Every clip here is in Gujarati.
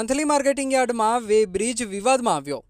વંથલી માર્કેટિંગ યાર્ડમાં વે બ્રિજ વિવાદમાં આવ્યો.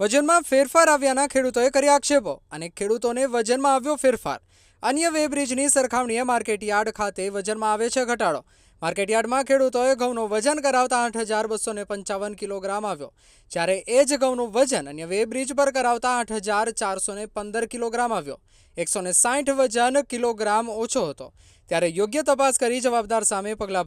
વજનમાં ફેરફાર આવ્યાના ખેડૂતોએ કર્યા આક્ષેપો અને ખેડૂતોને વજનમાં આવ્યો ફેરફાર. અન્ય વે બ્રિજની સરખામણીએ માર્કેટ યાર્ડ ખાતે વજનમાં આવે છે ઘટાડો. માર્કેટ યાર્ડમાં ખેડૂતોએ ઘઉંનું વજન કરાવતા આઠ હજાર બસો ને પંચાવન કિલોગ્રામ આવ્યો. જ્યારે એ જ ઘઉંનું વજન અન્ય વે બ્રિજ પર કરાવતા આઠ હજાર ચારસો ને પંદર કિલોગ્રામ આવ્યો. એકસો ને સાઠ વજન કિલોગ્રામ ઓછો હતો. ત્યારે યોગ્ય તપાસ કરી જવાબદાર સામે પગલાં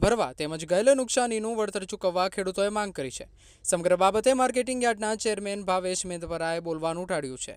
ભરવા તેમજ ગયેલ નુકસાનીનું વળતર ચૂકવવા ખેડૂતોએ માંગ કરી છે. સમગ્ર બાબતે માર્કેટિંગ યાર્ડના ચેરમેન ભાવેશ મેદપરાએ બોલવાનું ટાળ્યું છે.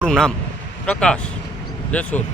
મારું નામ પ્રકાશ જસુર,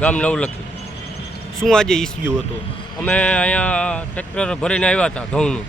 ગામ નવલખી. શું આજે ઇસ્યુ હતો? અમે અહીંયા ટ્રેક્ટર ભરીને આવ્યા હતા ઘઉંનું.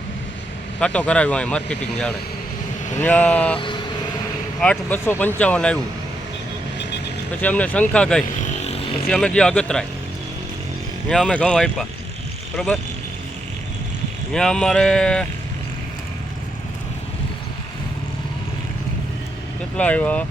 કાંટો કરાવ્યો અહીંયા માર્કેટિંગ જાણે. અહીંયા આઠ બસો પંચાવન આવ્યું. પછી અમને શંખા ગઈ. પછી અમે ગયા અગતરાય. ત્યાં અમે ઘઉં આપ્યા. બરાબર? ત્યાં અમારે કેટલા આવ્યા?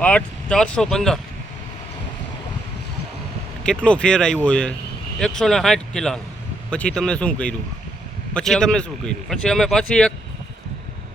આઠ ચારસો પંદર. કેટલો ફેર આવ્યો છે? એકસો ને સાઠ કિલોનો પછી તમે શું કર્યું? પછી તમે શું કર્યું? પછી અમે પાછી એક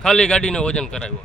ખાલી ગાડીને વજન કરાવ્યો.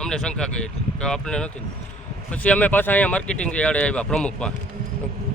અમને શંકા ગઈ હતી કે આપણે નથી. પછી અમે પાછા અહીંયા માર્કેટિંગ યાર્ડે આવ્યા પ્રમુખમાં.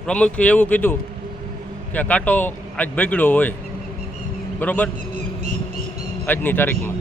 પ્રમુખે એવું કીધું કે કાંટો આજ બગડ્યો હોય. બરોબર? આજની તારીખમાં.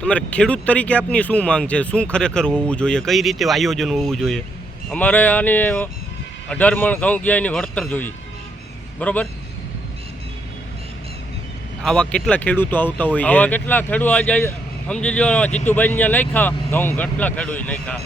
તમારે ખેડૂત તરીકે આપની શું માંગ છે? શું ખરેખર હોવું જોઈએ? કઈ રીતે આયોજન હોવું જોઈએ? અમારે આની અઢાર મણ ઘઉં ગયા એની વળતર જોઈએ. બરોબર? આવા કેટલા ખેડૂતો આવતા હોય આવા કેટલા ખેડૂત આજે સમજી લો જીતુભાઈ ત્યાં નાખ્યા. ઘઉં કેટલા ખેડૂત નાખ્યા?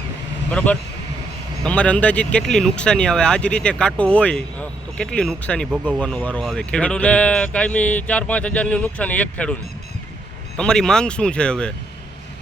બરોબર? તમારે અંદાજિત કેટલી નુકસાની આવે? આ જ રીતે કાંટો હોય તો કેટલી નુકસાની ભોગવવાનો વારો આવે ખેડૂત ખેડૂતને કાયમી ચાર પાંચ હજારની નુકસાન એક ખેડૂતને તમારી માંગ શું છે હવે?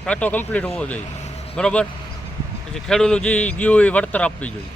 કાંટો કમ્પ્લીટ હોવો જોઈએ. બરોબર? પછી ખેડૂતનું જે ગયું એ વળતર આપવી જોઈએ.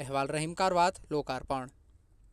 અહેવાલ રહીમ કારવાત લોકાર્પણ.